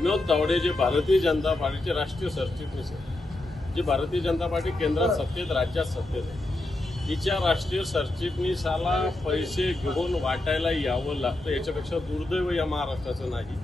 विनोद तावडे जे भारतीय जनता पार्टीचे राष्ट्रीय सरचिटणीस आहेत जे भारतीय जनता पार्टी केंद्रात सत्तेत राज्यात सत्तेत आहे तिच्या राष्ट्रीय सरचिटणीसाला पैसे घेऊन वाटायला यावं लागतं याच्यापेक्षा दुर्दैव या महाराष्ट्राचं नाही.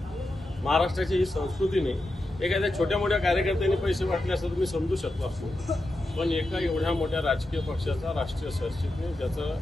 महाराष्ट्राची ही संस्कृती नाही. एखाद्या छोट्या मोठ्या कार्यकर्त्यांनी पैसे वाटले असं तुम्ही समजू शकतो असतो पण एका एवढ्या मोठ्या राजकीय पक्षाचा राष्ट्रीय सरचिटणीस ज्याचं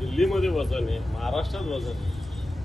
दिल्लीमध्ये वजन आहे महाराष्ट्रात वजन आहे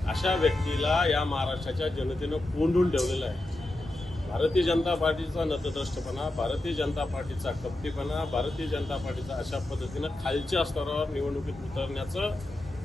अशा व्यक्तीला या महाराष्ट्राच्या जनतेनं कोंडून ठेवलेलं आहे. भारतीय जनता पार्टीचा नतद्रष्टपणा भारतीय जनता पार्टीचा कपटीपणा भारतीय जनता पार्टीचा अशा पद्धतीनं खालच्या स्तरावर निवडणुकीत उतरण्याचं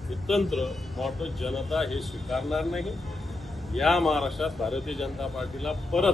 हे तंत्र मोठं जनता हे स्वीकारणार नाही. या महाराष्ट्रात भारतीय जनता पार्टीला परत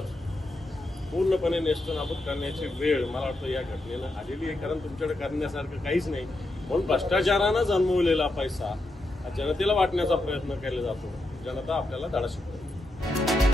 पूर्णपणे नेस्तनाबूत करण्याची वेळ मला वाटतं या घटनेनं आलेली आहे. कारण तुमच्याकडे करण्यासारखं काहीच नाही. म्हणून भ्रष्टाचारानं जन्मवलेला पैसा जनतेला वाटण्याचा प्रयत्न केला जातो. जनता आपल्याला धडा शिकतो